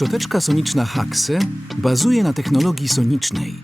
Szczoteczka soniczna Haxe bazuje na technologii sonicznej.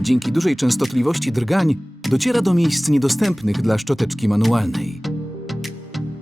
Dzięki dużej częstotliwości drgań dociera do miejsc niedostępnych dla szczoteczki manualnej.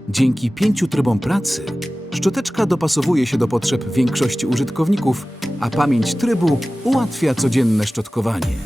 Dzięki pięciu trybom pracy szczoteczka dopasowuje się do potrzeb większości użytkowników, a pamięć trybu ułatwia codzienne szczotkowanie.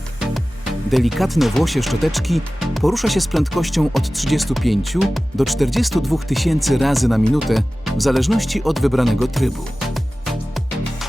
Delikatne włosie szczoteczki porusza się z prędkością od 35 do 42 tysięcy razy na minutę w zależności od wybranego trybu.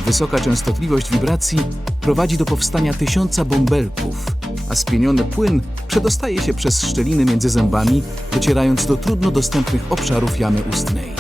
Wysoka częstotliwość wibracji prowadzi do powstania tysiąca bąbelków, a spieniony płyn przedostaje się przez szczeliny między zębami, docierając do trudno dostępnych obszarów jamy ustnej.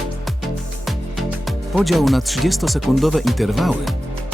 Podział na 30-sekundowe interwały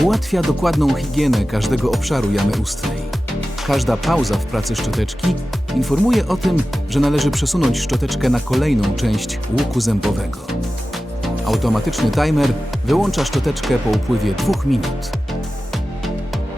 ułatwia dokładną higienę każdego obszaru jamy ustnej. Każda pauza w pracy szczoteczki informuje o tym, że należy przesunąć szczoteczkę na kolejną część łuku zębowego. Automatyczny timer wyłącza szczoteczkę po upływie dwóch minut.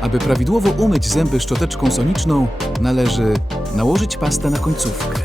Aby prawidłowo umyć zęby szczoteczką soniczną, należy nałożyć pastę na końcówkę,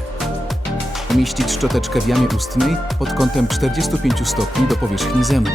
umieścić szczoteczkę w jamie ustnej pod kątem 45 stopni do powierzchni zębów,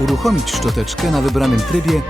uruchomić szczoteczkę na wybranym trybie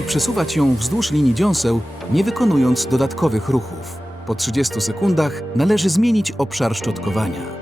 i przesuwać ją wzdłuż linii dziąseł, nie wykonując dodatkowych ruchów. Po 30 sekundach należy zmienić obszar szczotkowania.